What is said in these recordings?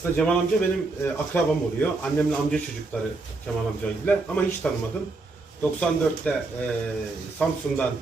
Aslında Cemal amca benim e, akrabam oluyor. Annemin amca çocukları Cemal amca ile ama hiç tanımadım. 94'te e, Samsun'dan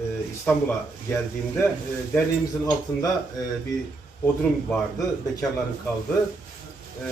e, İstanbul'a geldiğimde e, derneğimizin altında e, bir bodrum vardı. Bekarların kaldığı. E,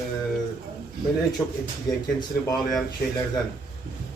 beni en çok etkileyen, kendisini bağlayan şeylerden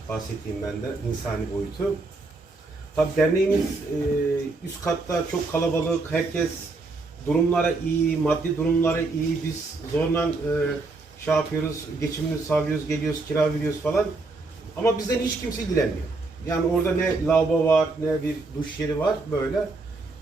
bahsedeyim ben de. insani boyutu. Tabii derneğimiz e, üst katta çok kalabalık. Herkes durumlara iyi, maddi durumlara iyi. Biz zorla e, şey yapıyoruz, geçimini sağlıyoruz, geliyoruz, kira veriyoruz falan. Ama bizden hiç kimse ilgilenmiyor. Yani orada ne lavabo var, ne bir duş yeri var böyle.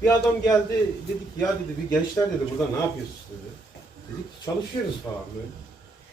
Bir adam geldi, dedik ya dedi, bir gençler dedi burada ne yapıyorsunuz dedi. Dedik çalışıyoruz falan böyle.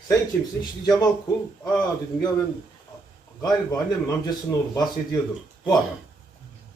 Sen kimsin? İşte Cemal Kul. Aa dedim ya ben galiba annemin amcasının oğlu bahsediyordum. Bu adam.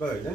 Böyle.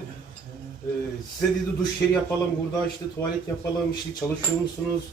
Ee, size dedi duş yeri yapalım burada işte tuvalet yapalım işte çalışıyor musunuz?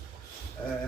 Ee,